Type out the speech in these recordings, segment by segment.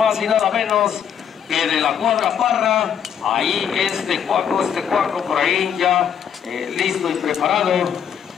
más y nada menos que de la cuadra Parra. Ahí este cuaco, este cuaco por ahí ya eh, listo y preparado.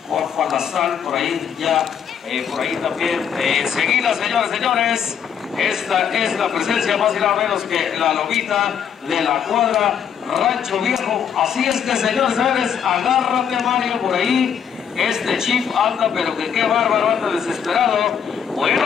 Juan Palazán por ahí ya, eh, por ahí también. Eh, enseguida, señores, señores, esta es la presencia más y nada menos que la lobita de la cuadra Rancho Viejo. Así es que, señores, señores, agárrate, Mario, por ahí. Este chip anda, pero que qué bárbaro, anda desesperado. Bueno,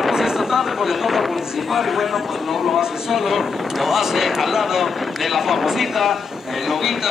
le toca participar y bueno, pues no lo hace solo, lo hace al lado de la famosita eh,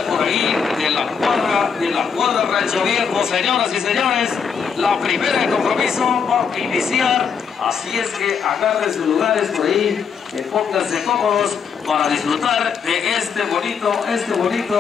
por ahí, de la cuadra, de la cuadra Rancho Viejo. Señoras y señores, la primera de compromiso va a iniciar, así es que agarren sus lugares por ahí, eh, pónganse cómodos para disfrutar de este bonito, este bonito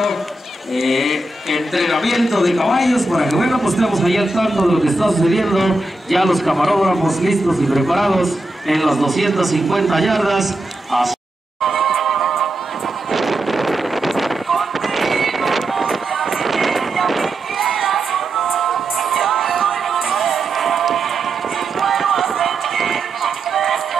eh, entrenamiento de caballos para que bueno pues estemos ahí al tanto de lo que está sucediendo ya los camarógrafos listos y preparados en las 250 yardas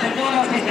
señoras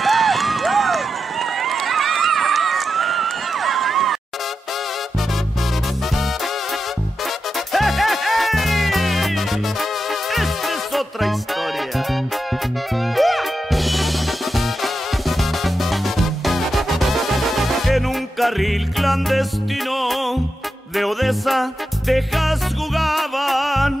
Carril clandestino de Odessa, Texas jugaban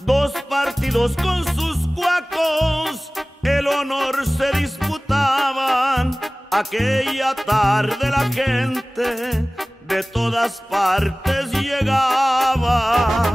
dos partidos con sus cuacos. El honor se disputaban. Aquella tarde la gente de todas partes llegaba.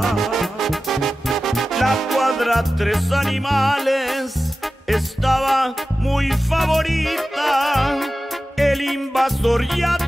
La cuadra tres animales estaba muy favorita. El invasor ya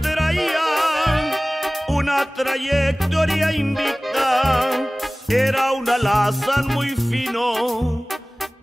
trayectoria invicta. Era un alazán muy fino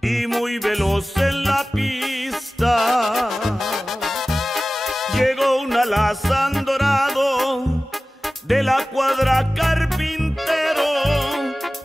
y muy veloz en la pista. Llegó un alazán dorado de la cuadra carpintero.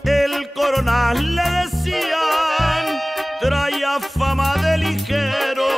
El coronel le decían, traía fama de ligero.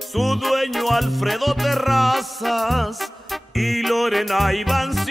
Su dueño Alfredo Terrazas y Lorena iban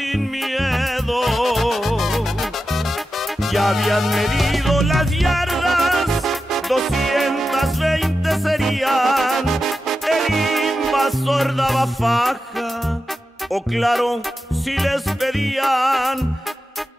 Ya habían medido las yardas, 220 serían. El invasor daba faja, o claro, si les pedían.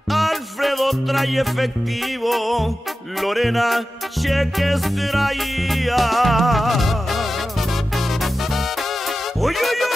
Alfredo trae efectivo, Lorena cheques traía. ¡Uy, uy, uy!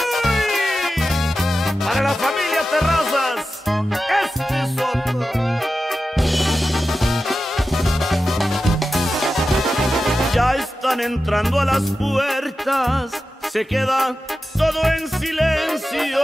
Entrando a las puertas, se queda todo en silencio.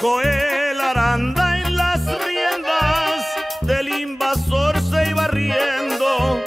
Joel Aranda en las riendas, del invasor se iba riendo.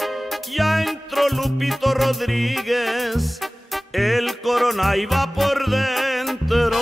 Ya entró Lupito Rodríguez, el corona iba por dentro.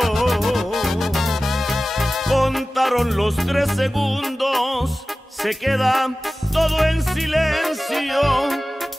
Contaron los tres segundos, se queda todo en silencio.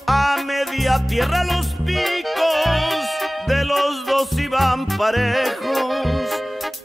A media tierra los iban parejos.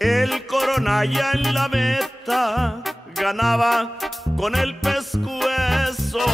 El corona ya en la meta ganaba con el pescuezo.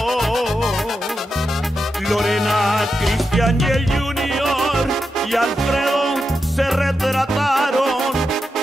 Lorena, Cristian y el Junior y Alfredo se retrataron.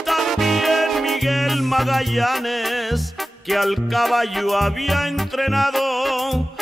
También Miguel Magallanes, que al caballo había entrenado.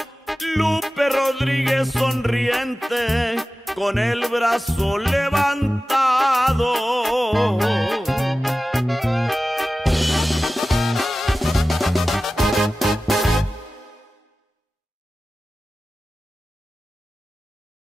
Lupe Rodríguez sonriente, con el brazo levantado.